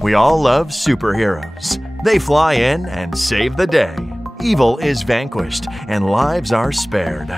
We all love superheroes. They fly in and save the day. Evil is vanquished and lives are spared.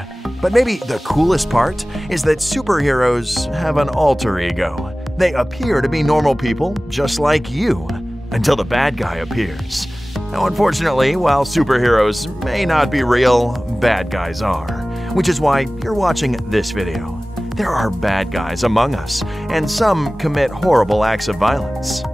But maybe the coolest part is that superheroes have an alter ego. They appear to be normal people just like you until the bad guy appears. Now, unfortunately, while superheroes may not be real, bad guys are, which is why you're watching this video. There are bad guys among us, and some commit horrible acts of violence.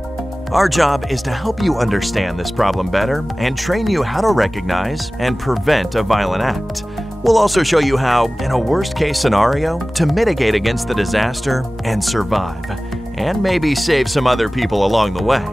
Our job is to help you understand this problem better and train you how to recognize and prevent a violent act. We'll also show you how, in a worst case scenario, to mitigate against the disaster and survive, and maybe save some other people along the way.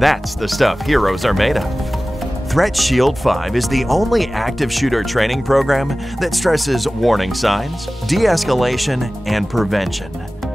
That's the stuff heroes are made of. Threat Shield 5 is the only active shooter training program that stresses warning signs, de escalation, and prevention.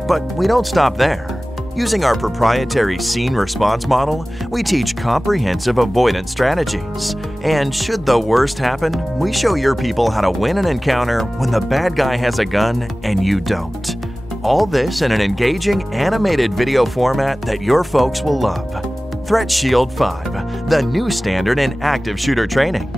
But we don't stop there. Using our proprietary scene response model, we teach comprehensive avoidance strategies. And should the worst happen, we show your people how to win an encounter when the bad guy has a gun and you don't. All this in an engaging animated video format that your folks will love. Threat Shield 5, the new standard in active shooter training.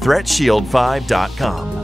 ThreatShield5.com